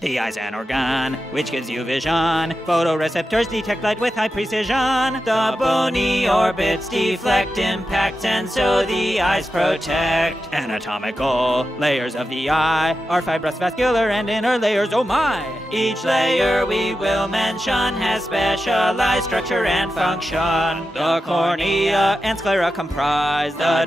The eye's an organ, which gives you vision. Photoreceptors detect light with high precision. The bony orbits deflect impacts, and so the eyes protect. Anatomical layers of the eye are fibrous, vascular, and inner layers. Oh my! Each layer we will mention has specialized structure and function. The cornea and sclera comprise the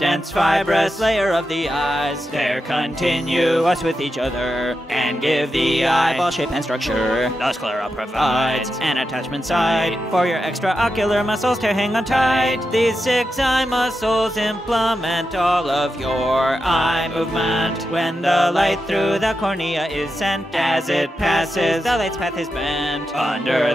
dense fibrous layer of the eyes. They're continuous with each other and give the eyeball shape and structure. The sclera provides an attachment side for your extraocular muscles to hang on tight. These six eye muscles implement all of your eye movement. When the light through the cornea is sent as it passes, the light's path is bent. Under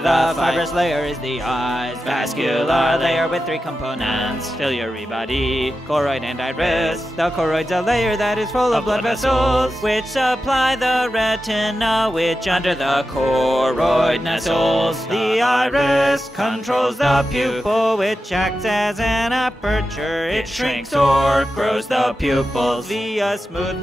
the fibrous layer is the eye's vascular layer with three components. Ciliary body, choroid, and iris. The choroid's a layer that is full of blood vessels, which supply the retina, which under the choroid nestles. The iris controls the pupil, which acts as an aperture. It shrinks or grows the pupils via smooth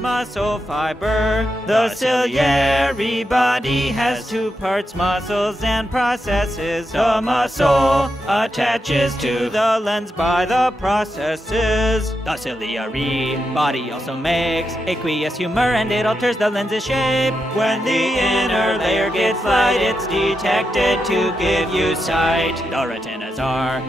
muscle fiber. The ciliary body has two parts, muscles and processes. The muscle attaches to the lens by the processes. The ciliary body also makes aqueous humor and it alters the lens's shape. When the inner layer gets light, it's detected to give you sight. The retinas are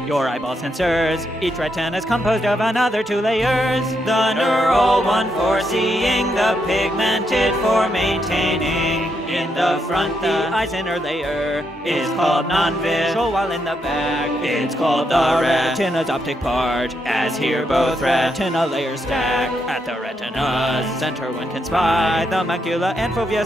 your eyeball sensors. Each retina is composed of another two layers. The neural one for seeing, the pigmented for maintaining. In the front, the eye's inner layer is called non-visual, while in the back, it's called the retina's optic part. As here, both retina layers stack. At the retina's center, one can spy the macula and fovea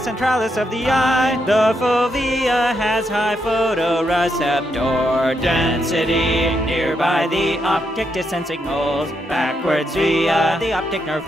centralis of the eye. The fovea has high photoreceptor density. Nearby, the optic disc sends signals backwards via the optic nerve.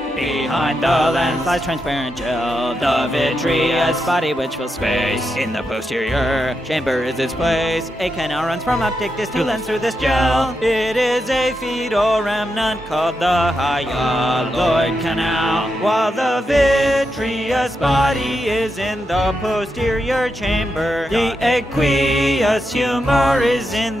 Behind the lens lies transparent gel, the vitreous body which fills space. In the posterior chamber is its place. A canal runs from optic disc to lens through this gel. It is a fetal remnant called the hyaloid canal, while the vitreous body is in the posterior chamber. The aqueous humor is in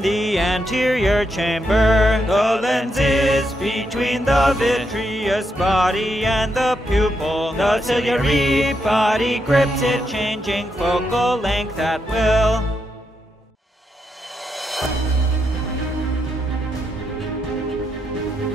the anterior chamber. The lens is between the vitreous body and the pupil. The ciliary body grips it, changing focal length at will.